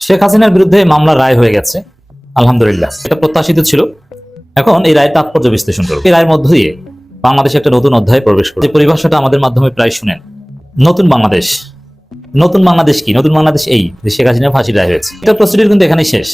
শেখ হাসিনার বিরুদ্ধে মামলা রায় হয়ে গেছে, আলহামদুলিল্লাহ। এটা প্রত্যাশিত ছিল। এখন এই রায়ের তাৎপর্য বিশ্লেষণ করব। এই রায়ের মধ্য দিয়ে বাংলাদেশে একটা নতুন অধ্যায়ে প্রবেশ করবে। যে পরিভাষাটা আমাদের মাধ্যমে প্রায় শুনেন, নতুন বাংলাদেশ। নতুন বাংলাদেশ কি? নতুন বাংলাদেশ এই, যে শেখ হাসিনার ফাঁসির রায় হয়েছে। এটা প্রসিডিউর কিন্তু এখানেই শেষ।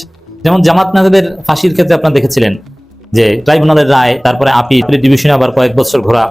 যেমন জামাত নাজাদের ফাঁসির ক্ষেত্রে আপনারা দেখেছিলেন যে ট্রাইব্যুনালের রায়, তারপরে আপিল ডিভিশনে আবার কয়েক বছর ঘোরা,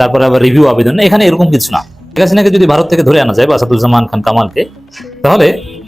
তারপরে আবার রিভিউ আবেদন। এখানে এরকম কিছু না। শেখ হাসিনাকে যদি ভারত থেকে ধরে আনা যায় বা আসাদুজ্জামান খান কামালকে, তাহলে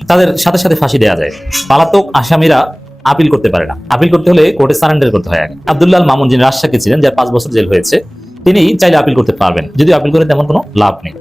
তাদের সাথে সাথে ফাঁসি দেওয়া যায়। পালাতক আসামিরা আপিল করতে পারে না। আপিল করতে হলে কোর্টে সারেন্ডার করতে হয় আগে। আব্দুল্লাহ মামুন যিনি রাজশাহী ছিলেন, যার পাঁচ বছর জেল হয়েছে, তিনি চাইলে আপিল করতে পারবেন। যদি আপিল করে তেমন কোনো লাভ নেই।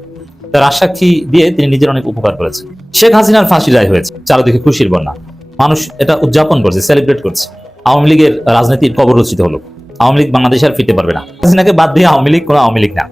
তার রাজসাক্ষী দিয়ে তিনি নিজের অনেক উপকার করেছেন। শেখ হাসিনার ফাঁসি রায় হয়েছে। চারদিকে খুশির বন্যা। মানুষ এটা উদযাপন করছে সেলিব্রেট করছে। আওয়ামী লীগের রাজনীতির কবর রচিত হলো। আওয়ামী লীগ বাংলাদেশ আর ফিরতে পারবে না। হাসিনাকে বাদ দিয়ে আওয়ামী লীগ কোনো আওয়ামী লীগ না।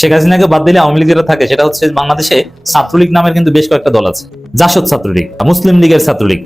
শেখ হাসিনাকে বাদ দিলে আওয়ামী লীগের থাকে, সেটা হচ্ছে বাংলাদেশে ছাত্রলীগ নামের কিন্তু বেশ কয়েকটা দল আছে। জাসদ ছাত্রলীগ মুসলিম লীগের ছাত্রলীগ।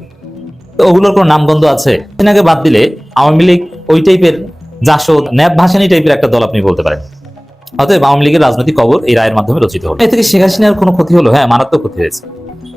তো ওগুলোর কোনো নামগন্ধ আছে? হাসিনাকে বাদ দিলে আওয়ামী লীগ ওই টাইপের জাসদ ন্যাব ভাসানি টাইপের একটা দল আপনি বলতে পারেন। অতএব আওয়ামী লীগের রাজনৈতিক কবর এই রায়ের মাধ্যমে রচিত হলো। এ থেকে শেখ হাসিনার কোনো ক্ষতি হলো? হ্যাঁ মারাত্মক ক্ষতি হয়েছে।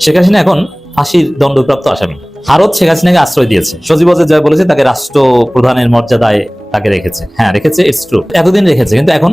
শেখ হাসিনা এখন ফাঁসির দণ্ডপ্রাপ্ত আসামি। ভারত শেখ হাসিনাকে আশ্রয় দিয়েছে। সজীব ওয়াজেদ জয় বলেছে, তাকে রাষ্ট্র প্রধানের মর্যাদায় তাকে রেখেছে। হ্যাঁ রেখেছে ইটস ট্রু এতদিন রেখেছে, কিন্তু এখন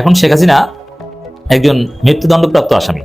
এখন শেখ হাসিনা একজন মৃত্যুদণ্ডপ্রাপ্ত আসামি।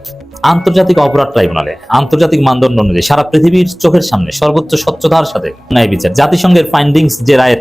আন্তর্জাতিক অপরাধ ট্রাইব্যুনালে আন্তর্জাতিক মানদণ্ড অনুযায়ী সারা পৃথিবীর চোখের সামনে সর্বোচ্চ স্বচ্ছতার সাথে ন্যায় বিচার, জাতিসংঘের ফাইন্ডিংস যে রায়ের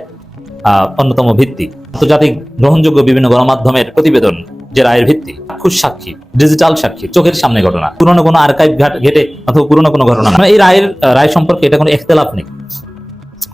অন্যতম ভিত্তি, আন্তর্জাতিক গ্রহণযোগ্য বিভিন্ন গণমাধ্যমের প্রতিবেদন যে রায়ের ভিত্তি খুশ সাক্ষী ডিজিটাল সাক্ষী, চোখের সামনে ঘটনা, পুরনো কোনো আর্কাইভ ঘাট ঘেটে অথবা পুরনো কোনো ঘটনা মানে এই রায়ের রায় সম্পর্কে এটা কোনো একতলাপ নেই।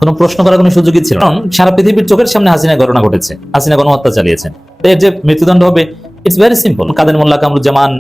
কোনো প্রশ্ন করার কোনো সুযোগই ছিল কারণ সারা পৃথিবীর চোখের সামনে হাসিনা ঘটনা ঘটেছে। হাসিনা গণহত্যা চালিয়েছেন। এর যে মৃত্যুদণ্ড হবে it's very simple Kader Mollah, Kamaruzzaman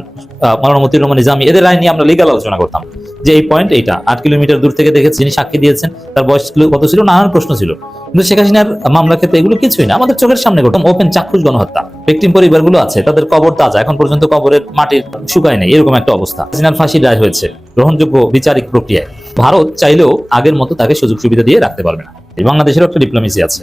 Maulana Motiur Rahman Nizami, এদের রায় নিয়ে আমরা লিগাল আলোচনা করতাম। যে এই পয়েন্ট এইটা, আট কিলোমিটার দূর থেকে দেখেছি, যিনি সাক্ষী দিয়েছেন, তার বয়স কত ছিল, নানান প্রশ্ন ছিল। কিন্তু শেখ হাসিনার মামলার ক্ষেত্রে এগুলো কিছুই না। আমাদের চোখের সামনে ঘটম ওপেন চাক্ষুষ গণহত্যা। ভিকটিম পরিবারগুলো আছে, তাদের কবর তাজা এখন পর্যন্ত কবরের মাটির শুকায় নেই, এরকম একটা অবস্থা। হাসিনার ফাঁসির রায় হয়েছে, গ্রহণযোগ্য বিচারিক প্রক্রিয়ায়। ভারত চাইলেও আগের মতো তাকে সুযোগ সুবিধা দিয়ে রাখতে পারবে না। এই বাংলাদেশেরও একটা ডিপ্লোমেসি আছে।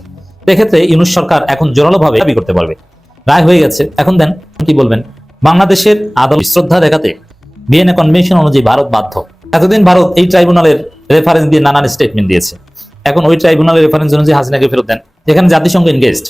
এক্ষেত্রে ইউনুস সরকার এখন জোরালোভাবে দাবি করতে পারবে। রায় হয়ে গেছে। এখন দেন কি বলবেন? বাংলাদেশের আদালত শ্রদ্ধা দেখাতে বিএনএ কনভেনশন অনুযায়ী ভারত বাধ্য। এতদিন ভারত এই ট্রাইব্যুনালের রেফারেন্স দিয়ে নানান স্টেটমেন্ট দিয়েছে। এখন ওই ট্রাইব্যুনালের রেফারেন্স অনুযায়ী হাসিনাকে ফেরত দেন। এখানে জাতিসংঘ এনগেজড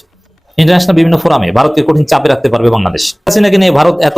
ইন্টারন্যাশনাল বিভিন্ন ফোরামে ভারতকে কঠিন চাপে রাখতে পারবে বাংলাদেশ। হাসিনাকে নিয়ে ভারত এত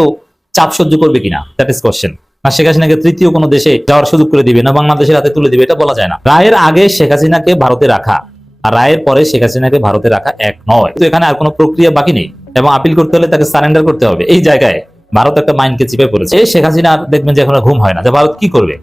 চাপ সহ্য করবে কিনা? দ্যাট ইজ কোশ্চেন না শেখ হাসিনাকে তৃতীয় কোনো দেশে যাওয়ার সুযোগ করে দিবে না, বাংলাদেশের হাতে তুলে দিবে, এটা বলা যায় না। রায়ের আগে শেখ হাসিনাকে ভারতে রাখা আর রায়ের পরে শেখ হাসিনাকে ভারতে রাখা এক নয়। তো এখানে আর কোনো প্রক্রিয়া বাকি নেই এবং আপিল করতে হলে তাকে সারেন্ডার করতে হবে। এই জায়গায় ভারত একটা মাইন্ডকে চিপে পড়েছে। শেখ হাসিনার দেখবেন যে এখন ঘুম হয় না। যে ভারত কি করবে?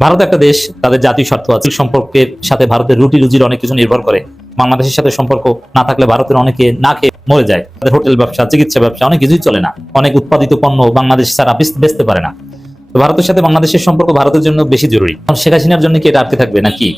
ভারত একটা দেশ, তাদের জাতীয় স্বার্থ আছে, সম্পর্কের সাথে ভারতের রুটি রুজির অনেক কিছু নির্ভর করে। বাংলাদেশের সাথে সম্পর্ক না থাকলে ভারতের অনেকে না খেয়ে মরে যায়। তাদের হোটেল ব্যবসা, চিকিৎসা ব্যবসা, অনেক কিছুই চলে না। অনেক উৎপাদিত পণ্য বাংলাদেশ ছাড়া বেচ- বেচতে পারে না। ভারতের সাথে বাংলাদেশের সম্পর্ক ভারতের জন্য বেশি জরুরি। শেখ হাসিনার জন্য কি এটা আটকে থাকবে নাকি?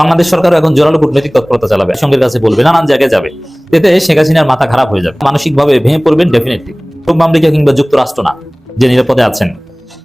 বাংলাদেশ সরকারও এখন জোরালো কূটনৈতিক তৎপরতা চালাবে। সঙ্গের কাছে বলবে, নানান জায়গায় যাবে। এতে শেখ হাসিনার মাথা খারাপ হয়ে যাবে। মানসিকভাবে ভেঙে পড়বেন ডেফিনেটলি পূর্ব আমেরিকা কিংবা যুক্তরাষ্ট্র না, যে নিরাপদে আছেন।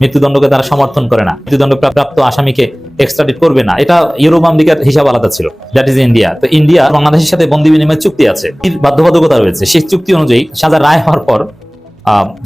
মৃত্যুদণ্ডকে তারা সমর্থন করে না। মৃত্যুদণ্ড প্রাপ্ত আসামিকে এক্সট্রাডিট করবে না। এটা ইউরোপ আমেরিকার হিসাব আলাদা ছিল। দ্যাট ইজ ইন্ডিয়া তো ইন্ডিয়া বাংলাদেশের সাথে বন্দি বিনিময় চুক্তি আছে। বাধ্যবাধকতা রয়েছে। সেই চুক্তি অনুযায়ী সাজা রায় হওয়ার পর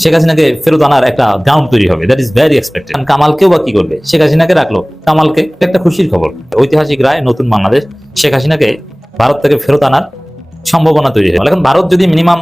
শেখ হাসিনাকে ফেরত আনার একটা গ্রাউন্ড তৈরি হবে। দ্যাট ইজ ভেরি এক্সপেক্টেড কামালকেও বা কি করবে? শেখ হাসিনাকে রাখল। কামালকে একটা খুশির খবর। ঐতিহাসিক রায়, নতুন বাংলাদেশ। শেখ হাসিনাকে ভারত থেকে ফেরত আনার সম্ভাবনা তৈরি হয় এখন ভারত যদি মিনিমাম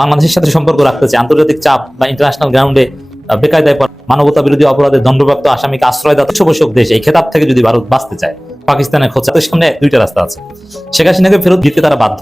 বাংলাদেশের সাথে সম্পর্ক রাখতে চায়, আন্তর্জাতিক চাপ বা ইন্টারন্যাশনাল গ্রাউন্ডে বেকায়দায় মানবতা বিরোধী অপরাধে দণ্ডপ্রাপ্ত আসামিকে আশ্রয় দেওয়া পৃষ্ঠপোষক দেশ, এই খেতাব থেকে যদি ভারত বাঁচতে চায়, পাকিস্তানের খোঁজা সামনে দুইটা রাস্তা আছে। শেখ হাসিনাকে ফেরত দিতে তারা বাধ্য।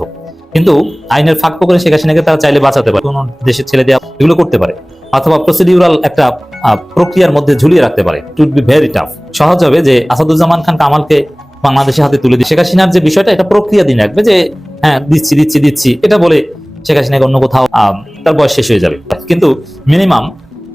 কিন্তু আইনের ফাঁক করে শেখ হাসিনাকে তারা চাইলে বাঁচাতে পারে। কোন দেশের ছেলে দেওয়া এগুলো করতে পারে। অথবা প্রসিডিউরাল একটা প্রক্রিয়ার মধ্যে ঝুলিয়ে রাখতে পারে। টু বি ভেরি টাফ সহজ হবে যে আসাদুজ্জামান খান কামালকে বাংলাদেশের হাতে তুলে দিয়ে শেখ হাসিনার যে বিষয়টা, এটা প্রক্রিয়া দিন রাখবে যে হ্যাঁ দিচ্ছি দিচ্ছি দিচ্ছি। এটা বলে শেখ হাসিনাকে অন্য কোথাও তার বয়স শেষ হয়ে যাবে। কিন্তু মিনিমাম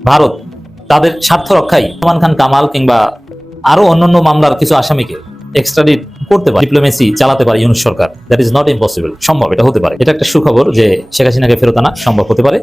ভারত তাদের স্বার্থ রক্ষায় সালমান খান কামাল কিংবা আরও অন্যান্য মামলার কিছু আসামিকে এক্সট্রাডিট করতে পারে ডিপ্লোমেসি চালাতে পারে ইউনুস সরকার। দ্যাট ইজ নট ইম্পসিবল সম্ভব, এটা হতে পারে। এটা একটা সুখবর যে শেখ হাসিনাকে ফেরত আনা সম্ভব হতে পারে।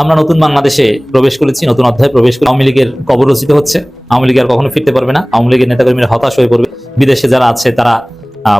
আমরা নতুন বাংলাদেশে প্রবেশ করেছি, নতুন অধ্যায়ে প্রবেশ করে আওয়ামী লীগের কবর রচিত হচ্ছে। আওয়ামী লীগ আর কখনো ফিরতে পারবে না। আওয়ামী লীগের নেতাকর্মীরা হতাশ হয়ে পড়বে। বিদেশে যারা আছে, তারা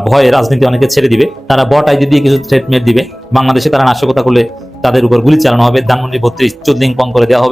ভয়ে রাজনীতি অনেকে ছেড়ে দিবে। তারা বট আইডি দিয়ে কিছু থ্রেটমেন্ট দিবে। বাংলাদেশে তারা নাশকতা করলে তাদের উপর গুলি চালানো হবে। ধানমন্ডি বত্রিশ, চোদ্দিং পং করে দেওয়া হবে।